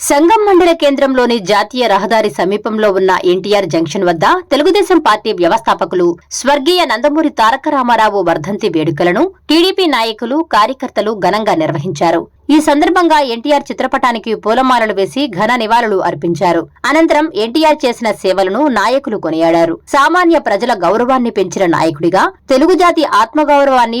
సంగం మండల కేంద్రంలోని జాతీయ రహదారి సమీపంలో ఉన్న ఎన్టీఆర్ జంక్షన్ వద్ద తెలుగుదేశం పార్టీ వ్యవస్థాపకులు స్వర్గీయ నందమూరి తారక రామారావు వర్ధంతి వేడుకలను టీడీపీ నాయకులు కార్యకర్తలు ఘనంగా నిర్వహించారు. ఈ సందర్భంగా ఎన్టీఆర్ చిత్రపటానికి పూలమాలలు వేసి ఘన నివాళులు అర్పించారు. అనంతరం ఎన్టీఆర్ చేసిన సేవలను నాయకులు కొనియాడారు. సామాన్య ప్రజల గౌరవాన్ని పెంచిన నాయకుడిగా తెలుగు జాతి ఆత్మగౌరవాన్ని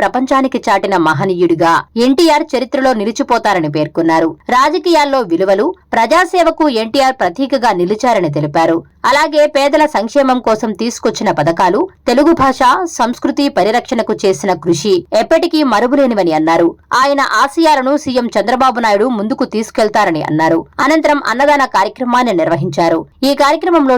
ప్రపంచానికి చాటిన మహనీయుడిగా ఎన్టీఆర్ చరిత్రలో నిలిచిపోతారని పేర్కొన్నారు. రాజకీయాల్లో విలువలు ప్రజాసేవకు ఎన్టీఆర్ ప్రతీకగా నిలిచారని తెలిపారు. అలాగే పేదల సంక్షేమం కోసం తీసుకొచ్చిన పథకాలు తెలుగు భాష సంస్కృతి పరిరక్షణకు చేసిన కృషి ఎప్పటికీ మరుపులేనివని అన్నారు. ఆయన ఆశయాలను సీఎం చంద్రబాబు నాయుడు ముందుకు తీసుకెళ్తారని అన్నారు. అనంతరం అన్నదాన కార్యక్రమాన్ని నిర్వహించారు. ఈ కార్యక్రమంలో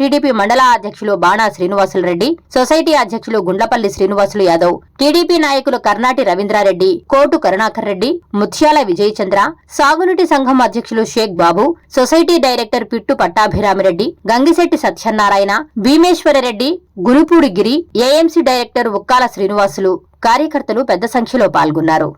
టీడీపీ మండల అధ్యక్షులు బాణా శ్రీనివాసులు రెడ్డి సొసైటీ అధ్యక్షులు గుండ్లపల్లి శ్రీనివాసులు యాదవ్ టీడీపీ నాయకులు కర్నాటి రవీంద్రారెడ్డి కోటు కరుణాకర్ రెడ్డి ముత్యాల విజయచంద్ర సాగునీటి సంఘం అధ్యక్షులు Sheikh Babu society director Pittu Pattabhiramireddy Gangishetti Satyanarayana Bhimeswarareddy Gurupudi Giri AMC director Ukkala Srinivasulu కార్యకర్తలు పెద్ద సంఖ్యలో పాల్గొన్నారు.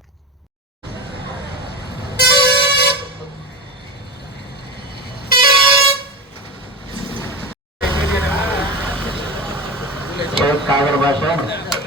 శరత్ కాగర భాష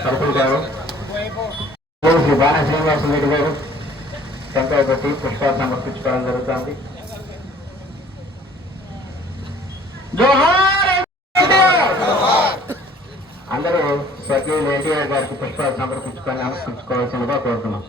సరుకులు గారు. శ్రీ బాణ శ్రీనివాస రెడ్డి గారు టెంకాయ పెట్టి పుష్పాలు సమర్పించుకోవడం జరుగుతుంది. అందరూ స్వర్గీయులు ఎన్టీఆర్ గారికి పుష్పాలు సమర్పించుకొని నమస్కరించుకోవాల్సిందిగా కోరుతున్నాం.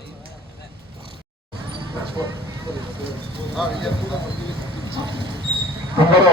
అందరూ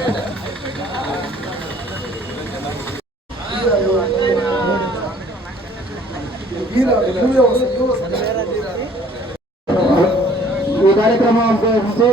కార్యక్రమం గురించి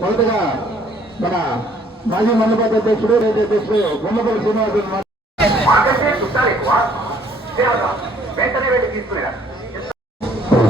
మొదటగా మన మాజీ మండపతి అధ్యక్షుడు రైతు అధ్యక్షుడు గుమ్మపల్లి శ్రీనివాసులు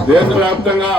దేశవ్యాప్తంగా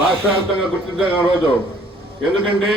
రాష్ట్ర వ్యాప్తంగా గుర్తించిన రోజు. ఎందుకంటే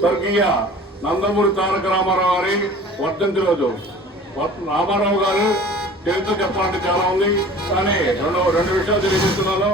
స్వర్గీయ నందమూరి తారక రామారావు గారి వర్ధంతి రోజు. రామారావు గారు తెలుసు చెప్పాలంటే చాలా ఉంది. కానీ రెండు రెండు విషయాలు తెలియజేస్తున్నాను.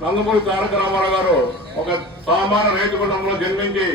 నందమూరి తారక రామారావు గారు ఒక సామాన్య రైతు కుటుంబంలో జన్మించి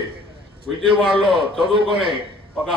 విజయవాడలో చదువుకొని ఒక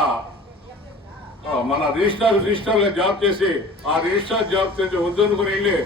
మన రిజిస్టార్ రిజిస్టర్గా జాబ్ చేసి ఆ రిజిస్టార్ జాబ్ చేసి వద్దనుకుని వెళ్ళి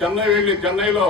చెన్నై వెళ్ళి చెన్నైలో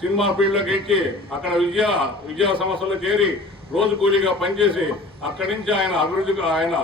సినిమా ఫీల్డ్లోకి ఎక్కి అక్కడ విద్యా విద్యా సంస్థలో చేరి రోజు కూలీగా పనిచేసి అక్కడి నుంచి ఆయన అభివృద్ధికి ఆయన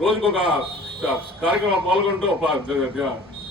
రోజుకు ఒక కార్యక్రమం పాల్గొంటూ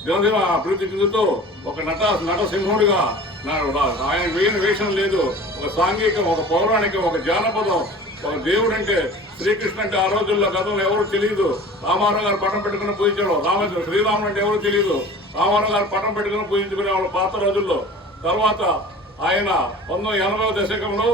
దినదిన అభివృద్ధి చెందుతూ ఒక నట నటసింహుడిగా ఆయన వేయని వేషం లేదు. ఒక సాంఘికం ఒక పౌరాణికం ఒక జానపదం. ఒక దేవుడు అంటే శ్రీకృష్ణ అంటే ఆ రోజుల్లో గతంలో ఎవరు తెలియదు రామారావు గారు పట్టం పెట్టుకుని పూజించడం. రామచంద్ర శ్రీరాముడు అంటే ఎవరు తెలియదు రామారావు గారు పట్టం పెట్టుకుని పూజించుకునే వాళ్ళు పాత రోజుల్లో. తర్వాత ఆయన పంతొమ్మిది ఎనభై దశకంలో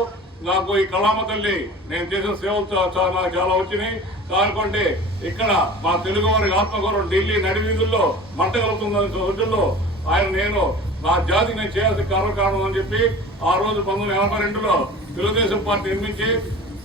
నాకు ఈ కళామ తల్లి నేను చేసిన సేవలు చాలా చాలా వచ్చినాయి. కానుకుంటే ఇక్కడ మా తెలుగు వారి ఆత్మగౌరవం ఢిల్లీ నడివీధుల్లో మంట కలుగుతుందని రోజుల్లో ఆయన నేను నా జాతికి నేను చేయాల్సిన కారణం అని చెప్పి ఆ రోజు పంతొమ్మిది ఎనభై రెండులో తెలుగుదేశం పార్టీ నిర్మించి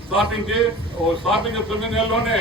స్థాపించి స్థాపించిన తొమ్మిది నెలల్లోనే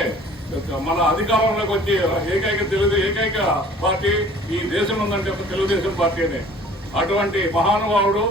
మన అధికారంలోకి వచ్చి ఏకైక తెలుగు ఏకైక పార్టీ ఈ దేశంలో ఉందంటే ఒక తెలుగుదేశం పార్టీనే అటువంటి మహానుభావుడు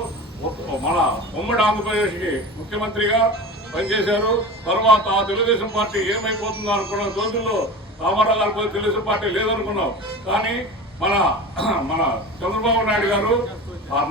మన ఉమ్మడి ఆంధ్రప్రదేశ్కి ముఖ్యమంత్రిగా పనిచేశారు. తర్వాత ఆ తెలుగుదేశం పార్టీ ఏమైపోతుందో అనుకున్న రోజుల్లో రామారావు గారి పోయి తెలుగుదేశం పార్టీ లేదనుకున్నాం. కానీ మన మన చంద్రబాబు నాయుడు గారు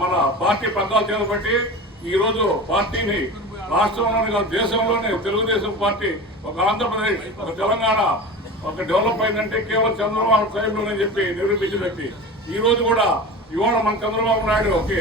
మన పార్టీ పగ్గాలు చేపట్టి ఈ రోజు పార్టీని రాష్ట్రంలోని కాదు దేశంలోనే తెలుగుదేశం పార్టీ ఒక ఆంధ్రప్రదేశ్ ఒక తెలంగాణ ఒక డెవలప్ అయిందంటే కేవలం చంద్రబాబు టైంలోనే చెప్పి నిరూపించిన వ్యక్తి ఈ రోజు కూడా ఇవాళ మన చంద్రబాబు నాయుడు ఓకే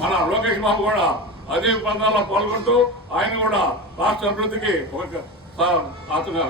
మన లోకేష్ బాబు కూడా అదే పందాల్లో పాల్గొంటూ ఆయన కూడా రాష్ట్ర అభివృద్ధికి ఒక అతను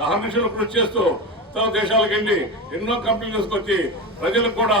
అహర్నిశలు కృషి చేస్తూ ఇతర దేశాలకు వెళ్ళి ఎన్నో కంపెనీలు తీసుకొచ్చి ప్రజలకు కూడా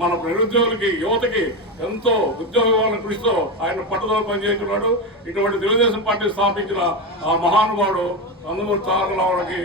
మన నిరుద్యోగులకి యువతకి ఎంతో ఉద్యోగ ఇవ్వాలని కృషితో ఆయన పట్టుదల పనిచేస్తున్నాడు. ఇటువంటి తెలుగుదేశం పార్టీ స్థాపించిన ఆ మహానుభావుడు నందమూరి తారక రావుడికి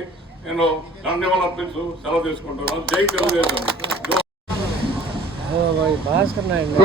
నేను ధన్యవాదాలు అర్పించు సెలవు తీసుకుంటున్నాను. జై తెలుగుదేశం. భాస్కర్ నాయుడు.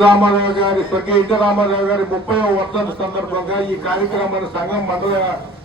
రామారావు గారి స్వర్గీయ ఇంటి రామారావు గారి ముప్పై వర్ధంతి సందర్భంగా ఈ కార్యక్రమాన్ని సంఘం మండల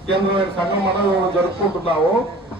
కేంద్రమైన సంఘం మండలంలో జరుపుకుంటున్నాము.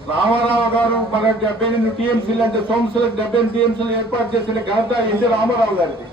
రామారావు గారు మన డెబ్బై ఎనిమిది టీఎంసీలు అంటే సోమశిలకు డెబ్బై ఎనిమిది టీఎంసీలు ఏర్పాటు చేసిన ఘనత ఎన్టీ రామారావు గారిది.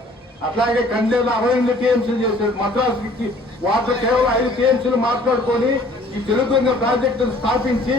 అట్లాగే కండేలో అరవై ఎనిమిది టీఎంసీలు చేశారు మద్రాసు వాటర్ కేవలం ఐదు టీఎంసీలు మాట్లాడుకొని ఈ తెలుగు ప్రాజెక్టును స్థాపించి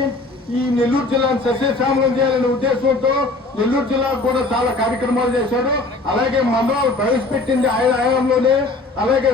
ఈ నెల్లూరు జిల్లాను సస్యశ్యామలం చేయాలనే ఉద్దేశంతో నెల్లూరు జిల్లాకు కూడా చాలా కార్యక్రమాలు చేశాడు అలాగే మండలాలు ప్రవేశపెట్టింది ఆయన హయాంలోనే అలాగే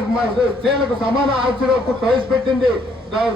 స్త్రీలకు సమాన ఆశ్చర్యకు ప్రవేశపెట్టింది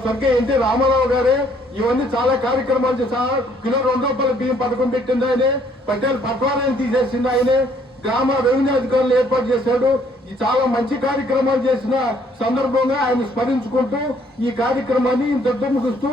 స్వర్గీయ ఎన్టీ రామారావు గారే. ఇవన్నీ చాలా కార్యక్రమాలు చేశారు. కిలో రెండు రూపాయల బియ్యం పథకం పెట్టింది ఆయనే. పట్టేలు పట్వారాన్ని తీసేసింది ఆయనే. గ్రామ రెవెన్యూ అధికారులు ఏర్పాటు చేశాడు. ఈ చాలా మంచి కార్యక్రమాలు చేసిన సందర్భంగా ఆయన స్మరించుకుంటూ ఈ కార్యక్రమాన్ని ఇంతటితో ముగిస్తూ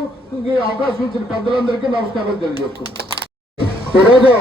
ఈ అవకాశం ఇచ్చిన పెద్దలందరికీ నమస్కారం తెలియజేసుకుంటాం ఈరోజు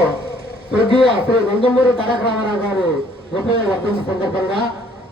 స్వర్గీయ శ్రీ నందమూరి తారక రామారావు గారు ముప్పై వర్తించిన సందర్భంగా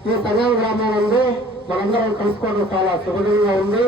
ఈ సంగం గ్రామంలో మనందరం కలుసుకోవడం చాలా శుభదంగా ఉంది.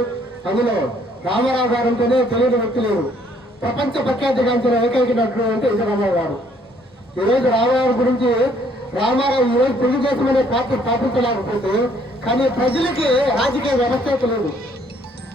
అందులో రామారావు గారు అంటేనే తెలియని వ్యక్తి లేరు. ప్రపంచ ప్రఖ్యాతిగాంచిన ఏకైక నటుడు అంటే ఎన్టీ గారు. ఈ రామారావు గురించి రామారావు ఈరోజు పెళ్ళి చేసుకునే పార్టీ స్థాపించలేకపోతే కానీ ప్రజలకి రాజకీయ వ్యవస్థ లేదు.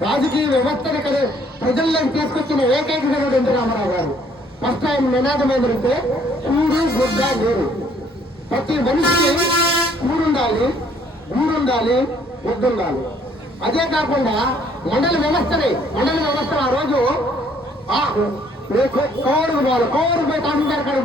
రాజకీయ వ్యవస్థను కదా ప్రజల్లోకి తీసుకొచ్చిన ఏకైక దేవుడు ఎన్టీ రామారావు గారు. ఫస్ట్ ఆయన నినాదం ఏంటంటే కూడు గుడ్డ నీరు ప్రతి మనిషికి కూడుండాలి గూడుండాలి గుడ్డుండాలి అదే కాకుండా మండల వ్యవస్థని మండల వ్యవస్థ ఆ రోజు ఆ, ఏ కో- కోరు పోవాలి కోరు పోయి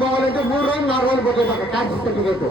పోవాలంటే మూడు రోజులు నాలుగు రోజులు పోతే మాకు ట్యాక్స్ సర్టిఫికేట్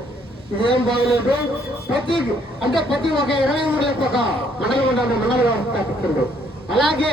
ఇదేం బాగలేదు ప్రతి అంటే ప్రతి ఒక ఇరవై ఊర్లకు ఒక మండలం ఉండాలి మండల వ్యవస్థ అలాగే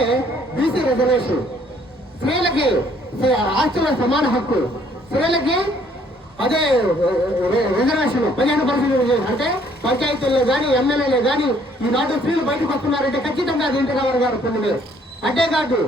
బీసీ రిజర్వేషన్ స్త్రీలకి ఆస్తిలో సమాన హక్కు స్త్రీలకి అదే రిజర్వేషన్ పదిహేను పర్సెంట్ రిజర్వేషన్ అంటే పంచాయతీల్లో కానీ ఎమ్మెల్యేలే కానీ ఈనాడు స్త్రీలు బయటకు వస్తున్నారంటే ఖచ్చితంగా అది ఇంటి రావాలి గారు పొందలేదు అంతేకాదు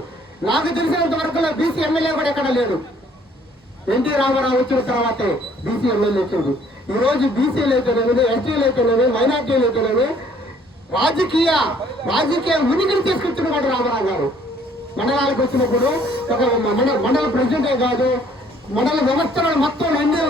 నాకు తెలిసినంత వరకు బీసీ ఎమ్మెల్యే కూడా ఎక్కడ లేడు. ఎన్టీ రామారావు వచ్చిన తర్వాతే బీసీ ఎమ్మెల్యే వచ్చింది ఈ రోజు బీసీలు అయితేనేమి ఎస్టీలు అయితేనేమి మైనార్టీలు అయితేనేమి రాజకీయ రాజకీయ ఉనికిని తీసుకొచ్చినవాడు రామారావు గారు. మండలాలకు వచ్చినప్పుడు ఒక మండల మండల ప్రెసిడెంటే కాదు మండల వ్యవస్థలను మొత్తం అన్ని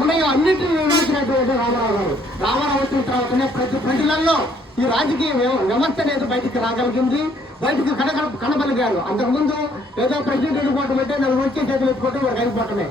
ఉన్నాయో అన్నింటినీ నిర్మించినటువంటి రామారావు గారు. రామారావు వచ్చిన తర్వాతనే ప్రతి ప్రజలలో ఈ రాజకీయ వ్యవస్థ అనేది బయటికి రాగలిగింది. బయటకు కనగల కనబలిగాడు. అంతకుముందు ఏదో ప్రెసిడెంట్ వెళ్ళిపోవటం అంటే నన్ను వచ్చే చేతులు ఎత్తుకోవటం వాడికి అయిపోవటమే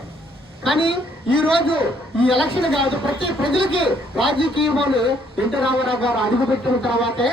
కానీ ఈ రోజు ఈ ఎలక్షన్ కాదు ప్రతి ప్రజలకి రాజకీయంలో ఎన్టీ రామారావు గారు అడుగుపెట్టిన తర్వాతే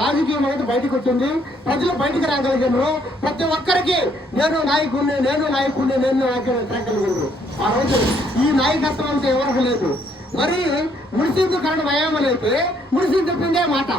రాజకీయం అనేది బయటకు వచ్చింది. ప్రజలు బయటకు రాగలిగినారు. ప్రతి ఒక్కరికి నేను నాయకుడిని నేను నాయకుడిని నేను నాయకుడిని తిరగలిగినారు ఆ రోజు ఈ నాయకత్వం అంతా ఎవరికి లేదు. మరి ముడిసింపు కరెంట్ వ్యాయామం అయితే మున్సిపల్ చెప్పిందే మాట.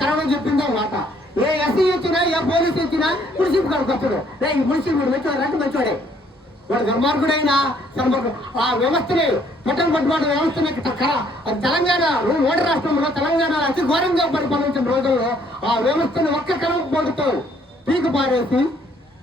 కరణం చెప్పిందే మాట. ఏ ఎస్సీ ఇచ్చినా ఏ పోలీసు ఇచ్చినా ముడిసింపు కరెంట్ వస్తాడు రే ఈ మున్సిపల్ మంచివాడు అంటే మంచివాడే వాడు దుర్మార్గుడైనా సన్మార్గు- ఆ వ్యవస్థని పట్టణ పట్టుబాటు వ్యవస్థని తెలంగాణ ఓడి రాష్ట్రంలో తెలంగాణ అతి ఘోరంగా పరిపాలించిన రోజుల్లో ఆ వ్యవస్థను ఒక్క కలం పోటుతో పీకు పారేసి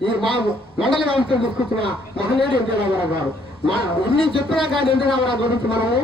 ఈ మా మండల వ్యవస్థను తీసుకొచ్చిన మహనీయుడు ఎన్టీ రామారావు గారు. మా ఎన్ని చెప్పినా కానీ ఎన్టీ రామారావు గురించి మనము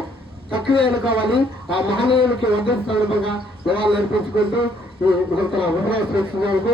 తక్కువే అనుకోవాలి ఆ మహనీయులకి వర్ధంతి సందర్భంగా నివాళులు అర్పించుకుంటూ ఈ ఇంత ఉదయ ప్రేక్షకులకు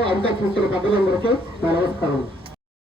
పెద్దలందరికీ నా నమస్కారం.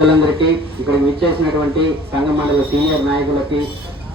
ప్రజలందరికీ ఇక్కడికి విచ్చేసినటువంటి సంఘ మండలి సీనియర్ నాయకులకి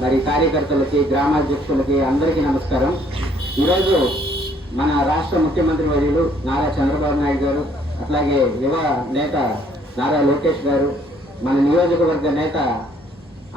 మరి కార్యకర్తలకి గ్రామాధ్యక్షులకి అందరికీ నమస్కారం. ఈరోజు మన రాష్ట్ర ముఖ్యమంత్రి వర్యులు నారా చంద్రబాబు నాయుడు గారు అట్లాగే యువ నేత నారా లోకేష్ గారు మన నియోజకవర్గ నేత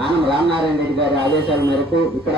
ఆనం రామనారాయణ రెడ్డి గారి ఆదేశాల మేరకు ఇక్కడ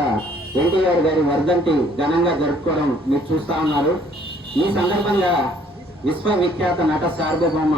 ఎన్టీఆర్ గారి వర్ధంతి ఘనంగా జరుపుకోవడం మీరు చూస్తా ఉన్నారు. ఈ సందర్భంగా విశ్వవిఖ్యాత నట సార్వభౌమ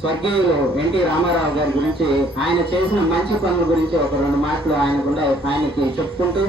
స్వర్గీయులు ఎన్టీ రామారావు గారి గురించి ఆయన చేసిన మంచి పనుల గురించి ఒక రెండు మాటలు ఆయన కూడా ఆయనకి చెప్పుకుంటూ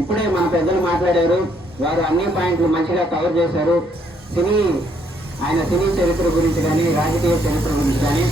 ఇప్పుడే మన పెద్దలు మాట్లాడారు. వారు అన్ని పాయింట్లు మంచిగా కవర్ చేశారు. సినీ ఆయన సినీ చరిత్ర గురించి కానీ రాజకీయ చరిత్ర గురించి కానీ.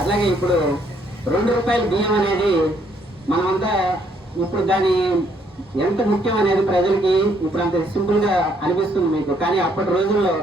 అట్లాగే ఇప్పుడు రెండు రూపాయల బియ్యం అనేది మనమంతా ఇప్పుడు దాని ఎంత ముఖ్యం అనేది ప్రజలకి ఇప్పుడు అంత సింపుల్గా అనిపిస్తుంది మీకు. కానీ అప్పటి రోజుల్లో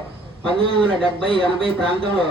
పంతొమ్మిది వందల డెబ్బై ఎనభై ప్రాంతంలో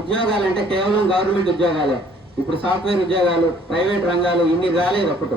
ఉద్యోగాలంటే కేవలం గవర్నమెంట్ ఉద్యోగాలే. ఇప్పుడు సాఫ్ట్వేర్ ఉద్యోగాలు ప్రైవేట్ రంగాలు ఇన్ని రాలేదు అప్పుడు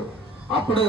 అప్పుడు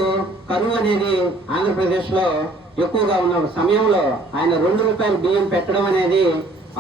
కరువు అనేది ఆంధ్రప్రదేశ్లో ఎక్కువగా ఉన్న సమయంలో ఆయన రెండు రూపాయలు బియ్యం పెట్టడం అనేది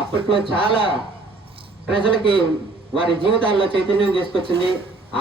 అప్పట్లో చాలా ప్రజలకి వారి జీవితాల్లో చైతన్యం తీసుకొచ్చింది.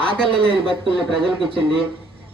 ఆకలి లేని బతుకుల్ని ప్రజలకు ఇచ్చింది.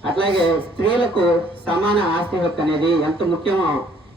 అట్లాగే స్త్రీలకు సమాన ఆస్తి హక్కు అనేది ఎంత ముఖ్యమో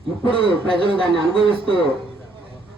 ఇప్పుడు ప్రజలు దాన్ని అనుభవిస్తూ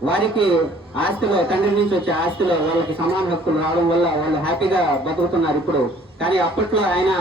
వారికి ఆస్తిలో తండ్రి నుంచి వచ్చే ఆస్తిలో వాళ్ళకి సమాన హక్కులు రావడం వల్ల వాళ్ళు హ్యాపీగా బతుకుతున్నారు ఇప్పుడు. కానీ అప్పట్లో ఆయన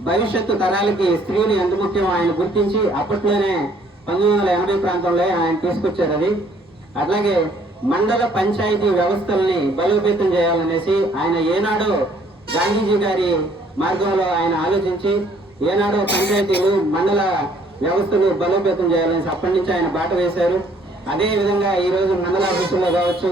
భవిష్యత్తు తరాలకి స్త్రీలు ఎంత ముఖ్యమో ఆయన గుర్తించి అప్పట్లోనే పంతొమ్మిది వందల ఎనభై ప్రాంతంలో ఆయన తీసుకొచ్చారు అది. అట్లాగే మండల పంచాయతీ వ్యవస్థల్ని బలోపేతం చేయాలనేసి ఆయన ఏనాడో గాంధీజీ గారి మార్గంలో ఆయన ఆలోచించి ఏనాడో పంచాయతీలు మండల వ్యవస్థలు బలోపేతం చేయాలని అప్పటి నుంచి ఆయన బాట వేశారు. అదే విధంగా ఈ రోజు మండల ఆఫీసుల్లో కావచ్చు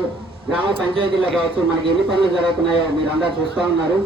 గ్రామ పంచాయతీల్లో కావచ్చు మనకి ఎన్ని పనులు జరుగుతున్నాయో మీరు అందరూ చూస్తూ ఉన్నారు.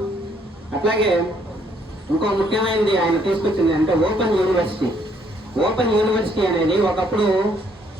అట్లాగే ఇంకో ముఖ్యమైనది ఆయన తీసుకొచ్చింది అంటే ఓపెన్ యూనివర్సిటీ. ఓపెన్ యూనివర్సిటీ అనేది ఒకప్పుడు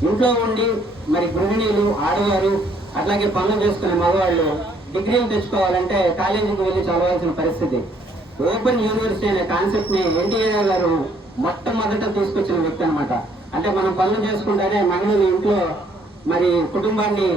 ఇంట్లో ఉండి మరి గృహిణీలు ఆడవారు అట్లాగే పనులు చేసుకునే మగవాళ్ళు డిగ్రీలు తెచ్చుకోవాలంటే కాలేజీకి వెళ్ళి చదవాల్సిన పరిస్థితి. ఓపెన్ యూనివర్సిటీ అనే కాన్సెప్ట్ని ఎన్టీఆర్ గారు మొట్టమొదట తీసుకొచ్చిన వ్యక్తి అన్నమాట. అంటే మనం పనులు చేసుకుంటానే మహిళలు ఇంట్లో మరి కుటుంబాన్ని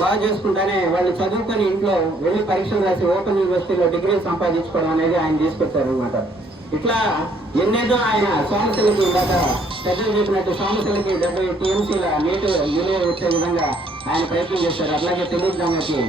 బాగా చేసుకుంటానే వాళ్ళు చదువుకొని ఇంట్లో వెళ్ళి పరీక్షలు రాసి ఓపెన్ యూనివర్సిటీలో డిగ్రీ సంపాదించుకోవడం అనేది ఆయన తీసుకొచ్చారు అనమాట ఇట్లా ఎన్నేదో ఆయన సోమశిలకి ఇందాక పెద్దలు చెప్పినట్టు సోమశిలకి డెబ్బై టీఎంసీల నీటి నిలువ వచ్చే విధంగా ఆయన ప్రయత్నం చేశారు. అట్లాగే తెలుగు రంగకి.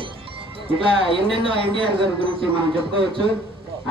ఇట్లా ఎన్నెన్నో ఎన్టీఆర్ గారి గురించి మనం చెప్పుకోవచ్చు.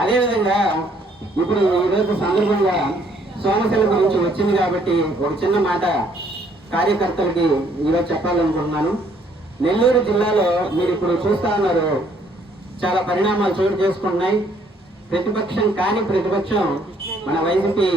అదేవిధంగా ఇప్పుడు ఈ రోజు సందర్భంగా సోమశిల గురించి వచ్చింది కాబట్టి ఒక చిన్న మాట కార్యకర్తలకి ఈరోజు చెప్పాలనుకుంటున్నాను. నెల్లూరు జిల్లాలో మీరు ఇప్పుడు చూస్తా ఉన్నారు చాలా పరిణామాలు చోటు చేసుకుంటున్నాయి. ప్రతిపక్షం కాని ప్రతిపక్షం మన వైసీపీ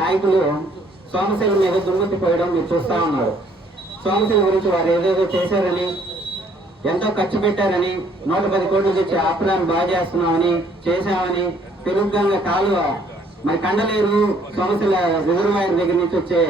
నాయకులు సోమశిల మీద దుమ్మెత్తిపోయడం మీరు చూస్తా ఉన్నారు. సోమశిల గురించి వారు ఏదేదో చేశారని ఎంతో ఖర్చు పెట్టారని నూట పది కోట్లు తెచ్చి ఆపరాన్ని బాగా చేస్తున్నామని చేశామని తెలుగుగంగ కాలువ మరి కండలేరు సమస్యల రిజర్వాయర్ దగ్గర నుంచి వచ్చే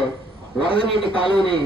వరద నీటి కాలువని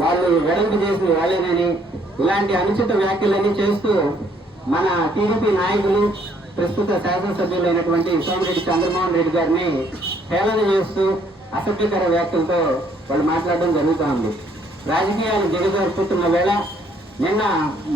వాళ్ళు వెడల్పు చేసి వాళ్ళేనని ఇలాంటి అనుచిత వ్యాఖ్యలన్నీ చేస్తూ మన టీడీపీ నాయకులు ప్రస్తుత శాసనసభ్యులైనటువంటి సోమిరెడ్డి చంద్రమోహన్ రెడ్డి గారిని హేళన చేస్తూ అసభ్యకర వ్యాఖ్యలతో వాళ్ళు మాట్లాడడం జరుగుతూ ఉంది. రాజకీయాలు దిగజారుతున్న వేళ నిన్న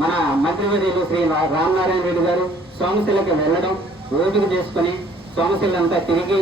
మన మంత్రివర్యులు శ్రీ రామనారాయణ రెడ్డి గారు సోమశిలకి వెళ్ళడం ఓపిక చేసుకుని సోమశిలంతా తిరిగి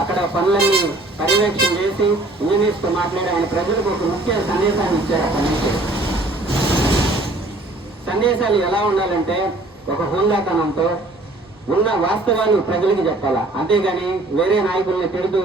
అక్కడ పనులన్నీ పర్యవేక్షణ చేసి ఇంజనీర్స్తో మాట్లాడి ఆయన ప్రజలకు ఒక ముఖ్య సందేశాన్ని ఇచ్చారు అక్కడ నుంచి సందేశాలు ఎలా ఉండాలంటే ఒక హోందాతనంతో ఉన్న వాస్తవాలు ప్రజలకి చెప్పాలా. అంతేగాని వేరే నాయకుల్ని తిడుతూ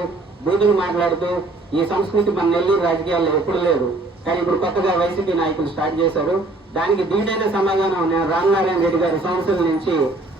బూతులు మాట్లాడుతూ ఈ సంస్కృతి మన నెల్లూరు రాజకీయాల్లో ఎప్పుడు లేదు. కానీ ఇప్పుడు కొత్తగా వైసీపీ నాయకులు స్టార్ట్ చేశారు. దానికి దీటైన సమాధానం నేను రామనారాయణ రెడ్డి గారి సంస్థల నుంచి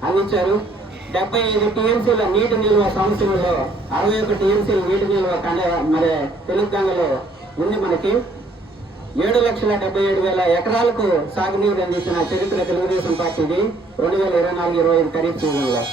అందించారు. డెబ్బై ఐదు టీఎంసీల నీటి నిల్వ సంస్థలలో అరవై ఒక టీఎంసీల నీటి నిల్వ కండ మరి తెలంగాణలో ఉంది మనకి. ఏడు లక్షల డెబ్బై ఏడు వేల ఎకరాలకు సాగునీరు అందించిన చరిత్ర తెలుగుదేశం పార్టీది రెండు వేల ఇరవై నాలుగు ఇరవై ఐదు ఖరీఫ్ సీజన్లో.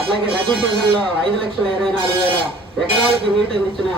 అట్లాగే రబీ సీజన్లో ఐదు లక్షల ఇరవై నాలుగు వేల ఎకరాలకు నీటి అందించిన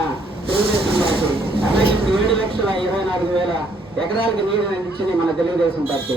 తెలుగుదేశం పార్టీ. అట్లాగే ఏడు లక్షల ఇరవై నాలుగు వేల ఎకరాలకు నీరు అందించింది మన తెలుగుదేశం పార్టీ.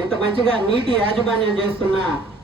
ఇంత మంచిగా నీటి యాజమాన్యం చేస్తున్న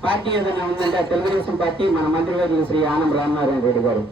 పార్టీ ఏదైనా ఉందంటే తెలుగుదేశం పార్టీ మన మంత్రివర్యులు శ్రీ ఆనం రామనారాయణ రెడ్డి గారు.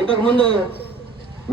ఇంతకుముందు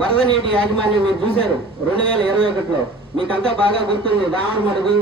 వరద నీటి యాజమాన్యం మీరు చూశారు రెండు వేల ఇరవై ఒకటిలో. మీకంతా బాగా గుర్తుంది దామరమడుగు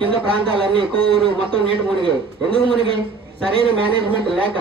కింద ప్రాంతాలన్నీ కోవూరు మొత్తం నీటి మునిగాయి ఎందుకు మునిగాయి సరైన మేనేజ్మెంట్ లేక.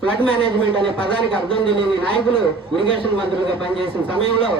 ఫ్లడ్ మేనేజ్మెంట్ అనే పదానికి అర్థం తెలియని నాయకులు ఇరిగేషన్ మంత్రులుగా పనిచేసిన సమయంలో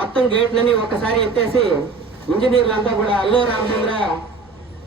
మొత్తం గేట్లని ఒక్కసారి ఎత్తేసి ఇంజనీర్లంతా కూడా అల్లు రామచంద్ర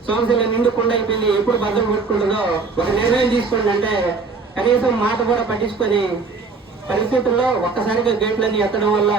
సోమశిల నిండుకుండా అయిపోయింది ఎప్పుడు భద్రం పెట్టుకుంటుందో ఒక నిర్ణయం తీసుకోండి అంటే కనీసం మాట కూడా పట్టించుకొని పరిస్థితుల్లో ఒక్కసారిగా గేట్లన్నీ ఎత్తడం వల్ల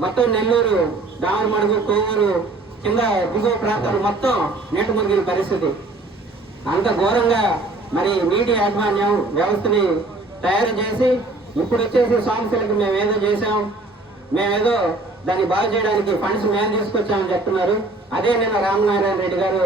మొత్తం నెల్లూరు దామరమడుగు కోవూరు కింద దిగువ ప్రాంతాలు మొత్తం నీట మునిగిన పరిస్థితి. అంత ఘోరంగా మరి నీటి యాజమాన్యం వ్యవస్థని తయారు చేసి ఇప్పుడు వచ్చేసి సమస్యలకు మేము ఏదో చేసాం మేమేదో దాన్ని బాగు చేయడానికి ఫండ్స్ మేము తీసుకొచ్చామని చెప్తున్నారు. అదే నిన్న రామనారాయణ రెడ్డి గారు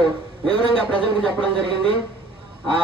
వివరంగా ప్రజలకు చెప్పడం జరిగింది. ఆ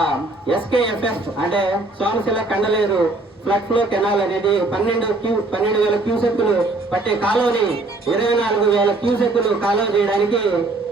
ఎస్కేఎఫ్ఎస్ అంటే Somasila Kandaleru flood flow canal అనేది పన్నెండు క్యూ పన్నెండు వేల క్యూసెక్కులు పట్టే కాలువని ఇరవై నాలుగు వేల క్యూసెక్కులు కాలువ చేయడానికి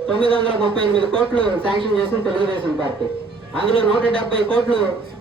తొమ్మిది వందల ముప్పై ఎనిమిది కోట్లు శాంక్షన్ చేసిన తెలుగుదేశం పార్టీ. అందులో నూట డెబ్బై కోట్లు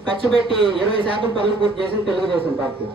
ఖర్చు పెట్టి ఇరవై శాతం పనులు పూర్తి చేసింది తెలుగుదేశం పార్టీ.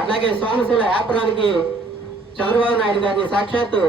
అట్లాగే సోమశిల యాప్రానికి చంద్రబాబు నాయుడు గారిని సాక్షాత్తు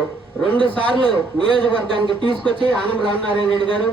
రెండు సార్లు నియోజకవర్గానికి తీసుకొచ్చి ఆనం రామనారాయణ రెడ్డి గారు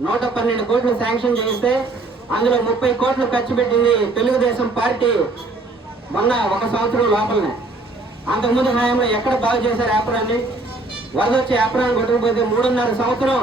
నూట పన్నెండు కోట్లు శాంక్షన్ చేస్తే అందులో ముప్పై కోట్లు ఖర్చు పెట్టింది తెలుగుదేశం పార్టీ మొన్న ఒక సంవత్సరం లోపలనే. అంతకుముందు హయాంలో ఎక్కడ బాగు చేశారు యాపరాన్ని? వరద వచ్చి యాపరాన్ని కొట్టుకుపోతే మూడున్నర సంవత్సరం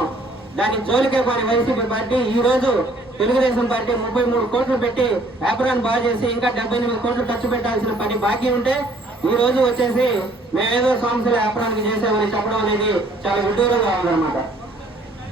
దాన్ని జోలికే పోని వైసీపీ పార్టీ ఈ రోజు తెలుగుదేశం పార్టీ ముప్పై మూడు కోట్లు పెట్టి వ్యాపారాన్ని బాగు చేసి ఇంకా డెబ్బై ఎనిమిది కోట్లు ఖర్చు పెట్టాల్సిన పని బాకీ ఉంటే ఈ రోజు వచ్చేసి మేమేదో సంస్థల వ్యాపారానికి చేసామని చెప్పడం అనేది చాలా విడ్డూరంగా ఉందన్నమాట.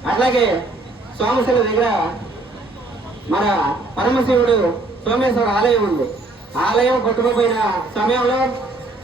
అట్లాగే సోమశిల దగ్గర మన పరమశివుడు సోమేశ్వర ఆలయం ఉంది. ఆలయం కొట్టుకుపోయిన సమయంలో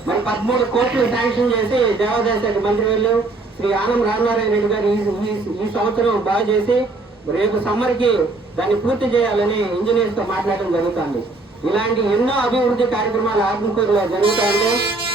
మరి పదమూడు కోట్లు శాంక్షన్ చేసి దేవాదాయ శాఖ మంత్రి వెళ్ళు శ్రీ ఆనం రామనారాయణ రెడ్డి గారు ఈ- సంవత్సరం బాగు చేసి రేపు సమ్మర్కి దాన్ని పూర్తి చేయాలని ఇంజనీర్స్తో మాట్లాడడం జరుగుతుంది. ఇలాంటి ఎన్నో అభివృద్ధి కార్యక్రమాలు ఆత్మకూరులో జరుగుతాయంటే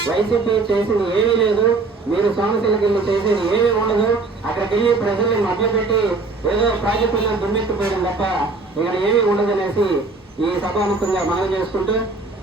వైసీపీ చేసింది ఏమీ లేదు. మీరు సోమశిలకి వెళ్ళి చేసేది ఏమీ ఉండదు. అక్కడికి వెళ్ళి ప్రజల్ని మభ్యపెట్టి ఏదో ప్రాజెక్టులను దుమ్మెత్తిపోయడం తప్ప ఇక్కడ ఏమీ ఉండదనేసి ఈ సభాముఖంగా మనవి చేసుకుంటూ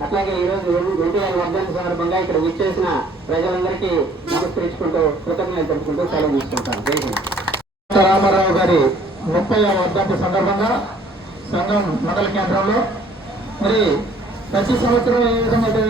అట్లాగే ఈ రోజు ఎన్టీఆర్ వర్ధంతి సందర్భంగా ఇక్కడ విచ్చేసిన ప్రజలందరికీ నమస్కరించుకుంటూ కృతజ్ఞతలు తెలుపుకుంటూ సెలవు తీసుకుంటాను. జై రామారావు గారి ముప్పై వర్ధంతి సందర్భంగా సంఘం మండల కేంద్రంలో మరి ప్రతి సంవత్సరం ఏ విధంగా అయితే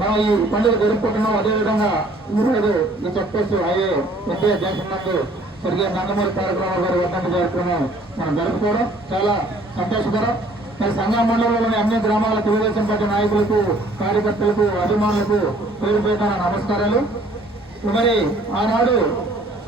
మనం ఈ పండుగ జరుపుకుంటున్నాం అదేవిధంగా ఈరోజు ఈ చెప్పేసి అయ్యే ఎన్టీఆర్ జంక్షన్ నందు జరిగే నందమూరి కార్యక్రమాలు గారి వర్ధంతి కార్యక్రమం మనం జరుపుకోవడం చాలా సంతోషకరం. మరి సంఘం మండలంలోని అన్ని గ్రామాల తెలుగుదేశం పార్టీ నాయకులకు కార్యకర్తలకు అభిమానులకు పేరు పేరున నమస్కారాలు. మరి ఆనాడు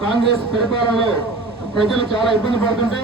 కాంగ్రెస్ పరిపాలనలో ప్రజలు చాలా ఇబ్బంది పడుతుంటే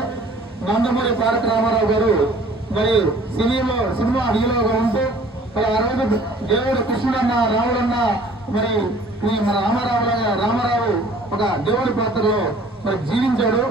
నందమూరి తారక రామారావు గారు మరి సినిమాలో సినిమా హీరోగా ఉంటూ మరి ఆ రోజు దేవుడు కృష్ణుడన్న రాముడన్న మరి ఈ మన రామారావు రామారావు ఒక దేవుడి పాత్రలో మరి జీవించాడు.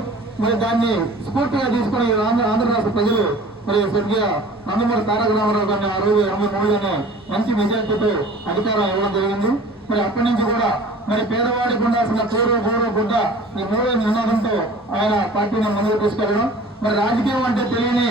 మరి దాన్ని స్ఫూర్తిగా తీసుకుని ఈ ఆంధ్ర ఆంధ్ర రాష్ట్ర ప్రజలు మరి స్వర్గీయ నందమూరి తారక రామారావు గారిని ఆ రోజు ఎనభై మూడులోనే మంచి మెజార్టీతో అధికారం ఇవ్వడం జరిగింది. మరి అప్పటి నుంచి కూడా మరి పేదవాడికి ఉండాల్సిన కూర గోరు గుడ్డ ఈ మూడు నినాదంతో ఆయన పార్టీని ముందుకు తీసుకెళ్ళడం. మరి రాజకీయం అంటే తెలియని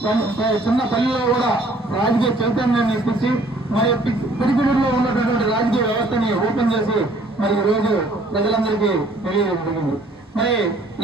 చిన్న పల్లెలో కూడా రాజకీయ చైతన్యాన్ని ఇప్పించి మరి పిడిపిడిలో ఉన్నటువంటి రాజకీయ వ్యవస్థని ఓపెన్ చేసి మరి ఈ రోజు ప్రజలందరికీ తెలియజేయడం జరిగింది మరి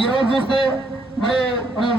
ఈ రోజు చూస్తే మరి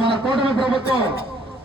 మన కూటమి ప్రభుత్వం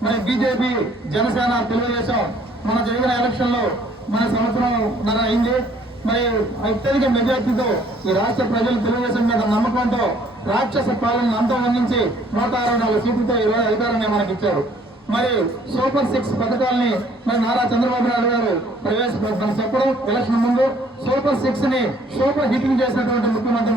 మరి బీజేపీ జనసేన తెలుగుదేశం మన జరిగిన ఎలక్షన్లో మన సంవత్సరం నర అయింది. మరి అత్యధిక మెజార్టీతో ఈ రాష్ట్ర ప్రజలు తెలుగుదేశం మీద నమ్మకంతో రాక్షస పాలన అంతం అందించి నూట అరవై నాలుగు సీట్లతో ఈరోజు అధికారాన్ని మనకి ఇచ్చారు మరి సూపర్ సిక్స్ పథకాల్ని మరి నారా చంద్రబాబు నాయుడు గారు ప్రవేశపెట్టడం చెప్పడం ఎలక్షన్ ముందు సూపర్ సిక్స్ని సూపర్ హిట్టింగ్ చేసినటువంటి ముఖ్యమంత్రి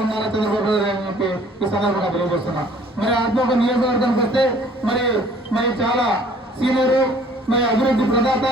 నారా చంద్రబాబు నాయుడు గారు అని చెప్పి ఈ సందర్భంగా తెలియజేస్తున్నా. మరి ఆత్మక నియోజకవర్గానికి వస్తే మరి మరి చాలా సీనియర్ మరి అభివృద్ధి ప్రదాత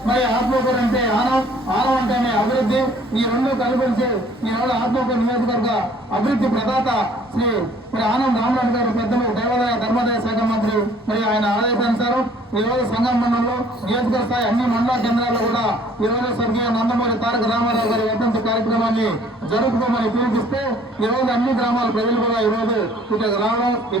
మరి ఆత్మకూరు అంటే ఆనం ఆనం అంటేనే అభివృద్ధి ఈ రెండు కలుపుకొలిసి ఈ రోజు ఆత్మకూరు నియోజకవర్గ అభివృద్ధి ప్రదాత శ్రీ మరి ఆనం రామరాజు గారు పెద్దలు దేవాలయ ధర్మాదాయ శాఖ మంత్రి మరి ఆయన ఆదేశానుసారం ఈ రోజు సంఘం మండలంలో నియోజకవర్గ స్థాయి అన్ని మండల కేంద్రాల్లో కూడా ఈ రోజు స్వర్గీయ నందమూరి తారక రామారావు గారి వర్ధంతి కార్యక్రమాన్ని జరుపుకోమని పిలిపిస్తే ఈ రోజు అన్ని గ్రామాల ప్రజలు కూడా ఈ రోజు ఇక్కడికి రావడం ఈ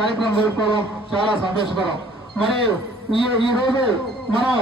కార్యక్రమం జరుపుకోవడం చాలా సంతోషకరం. మరి ఈ ఈ రోజు మనం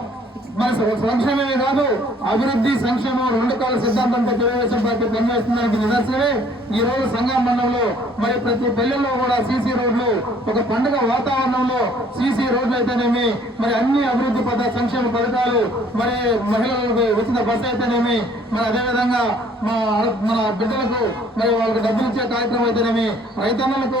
మన సంక్షేమమే కాదు అభివృద్ధి సంక్షేమం రెండు కాల సిద్ధాంతంతో తెలుగుదేశం పార్టీ పనిచేస్తుందానికి నిదర్శనమే ఈ రోజు సంఘం మండలంలో. మరి ప్రతి పల్లెల్లో కూడా సీసీ రోడ్లు ఒక పండుగ వాతావరణంలో సీసీ రోడ్లు అయితేనేమి మరి అన్ని అభివృద్ధి పథ సంక్షేమ పథకాలు మరి మహిళలకు ఉచిత బస్సు అయితేనేమి మరి అదేవిధంగా మా మన బిడ్డలకు మరి వాళ్ళకి డబ్బులు ఇచ్చే కార్యక్రమం అయితేనేమి రైతన్నలకు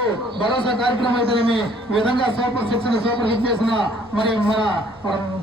భరోసా కార్యక్రమం అయితేనేమి ఈ విధంగా సూపర్ శిక్షణ సూపర్ హిట్ చేసిన మరి మన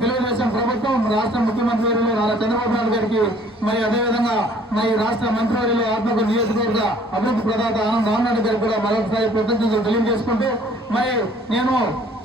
తెలుగుదేశం ప్రభుత్వం రాష్ట్ర ముఖ్యమంత్రి వర్యులు నారా చంద్రబాబు నాయుడు గారికి మరి అదేవిధంగా మరి రాష్ట్ర మంత్రివర్యులు ఆత్మకు నియోజకవర్గ అభివృద్ధి ప్రదాత ఆనంద్ రామనాయుడు గారికి కూడా మరొకసారి కృతజ్ఞతలు తెలియజేసుకుంటూ మరి నేను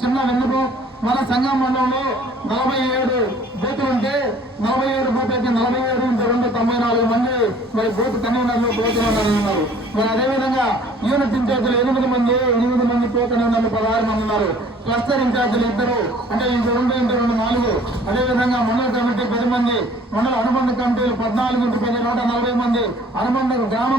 చిన్న విన్నపం మన సంఘం మండలంలో నలభై ఏడు బూతులు ఉంటే నలభై ఏడు బూతులకి నలభై ఏడు ఇంటూ రెండు తొంభై నాలుగు మంది మరి బూత్ కన్వీనర్లు బూతులు ఉన్నారు మరి అదేవిధంగా యూనిట్ ఇన్ఛార్జీలు ఎనిమిది మంది ఎనిమిది మంది టోకెన్ ఉన్న పదహారు మంది ఉన్నారు. క్లస్టర్ ఇన్ఛార్జీలు ఇద్దరు అంటే ఇది రెండు ఇంటూ రెండు నాలుగు. అదేవిధంగా మండల కమిటీ పది మంది మండల అనుబంధ కమిటీలు పద్నాలుగు ఇంటూ పది నూట నలభై మంది. అనుబంధ గ్రామ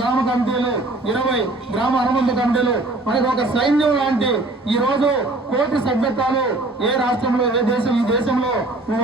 గ్రామ కమిటీలు ఇరవై గ్రామ అనుబంధ కమిటీలు. మనకి ఒక సైన్యం లాంటి ఈ రోజు కోటి సభ్యత్వాలు ఏ రాష్ట్రంలో ఏ దేశం ఈ దేశంలో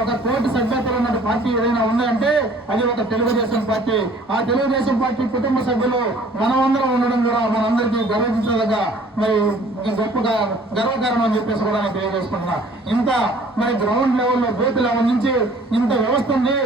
ఒక కోటి సభ్యత్వాలు ఉన్న పార్టీ ఏదైనా ఉందంటే అది ఒక తెలుగుదేశం పార్టీ. ఆ తెలుగుదేశం పార్టీ కుటుంబ సభ్యులు మనమందరం ఉండడం కూడా మనందరికీ గర్వించదగ్గ మరి గొప్పగా గర్వకారణం అని చెప్పేసి కూడా నేను తెలియజేసుకుంటున్నా. ఇంత మరి గ్రౌండ్ లెవెల్లో బూత్ లెవెల్ నుంచి ఇంత వ్యవస్థ ఉంది.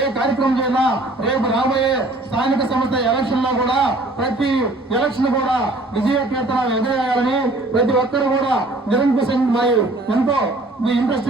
ఏ కార్యక్రమం చేసినా రేపు రాబోయే స్థానిక సంస్థ ఎలక్షన్లో కూడా ప్రతి ఎలక్షన్ కూడా విజయకేతన ఎదురయ్యాలని ప్రతి ఒక్కరు కూడా నిరంకుశ మరి ఎంతో మీ ఇంట్రెస్ట్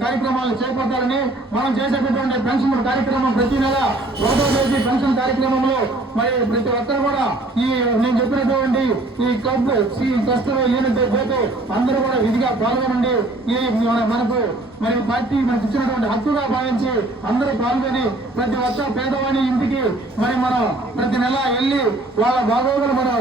కార్యక్రమాలు చేపట్టాలని మనం చేసేటటువంటి పెన్షన్ కార్యక్రమం ప్రతి నెల ఒకటో తేదీ పెన్షన్ కార్యక్రమంలో మరి ప్రతి ఒక్కరు కూడా ఈ నేను చెప్పినటువంటి ఈ క్లబ్ ఈ ట్రస్ట్ యూనిట్ పోతూ అందరూ కూడా విధిగా పాల్గొనండి. ఈ మన- మనకు మరి పార్టీ మనకు ఇచ్చినటువంటి హక్కుగా భావించి అందరూ పాల్గొని ప్రతి ఒక్క పేదవాడి ఇంటికి మరి మనం ప్రతి నెల వెళ్ళి వాళ్ళ బాగోగులు మనం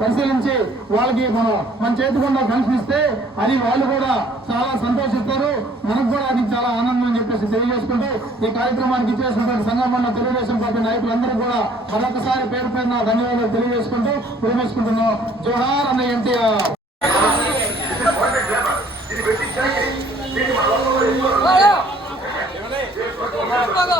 పరిశీలించి వాళ్ళకి మనం మన చేతికుండా పెన్షన్ ఇస్తే అది వాళ్ళు కూడా చాలా సంతోషిస్తారు. మనకు కూడా అది చాలా ఆనందం అని చెప్పేసి తెలియజేసుకుంటూ ఈ కార్యక్రమానికి ఇచ్చేసినటువంటి సంఘం తెలుగుదేశం పార్టీ నాయకులందరూ కూడా మరొకసారి పేరు పైన ధన్యవాదాలు తెలియజేసుకుంటూ విరమించుకుంటున్నాం. జోహార్ అన్న ఎన్టీఆర్.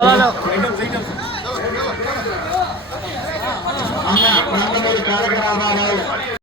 కార్యక్రమాలు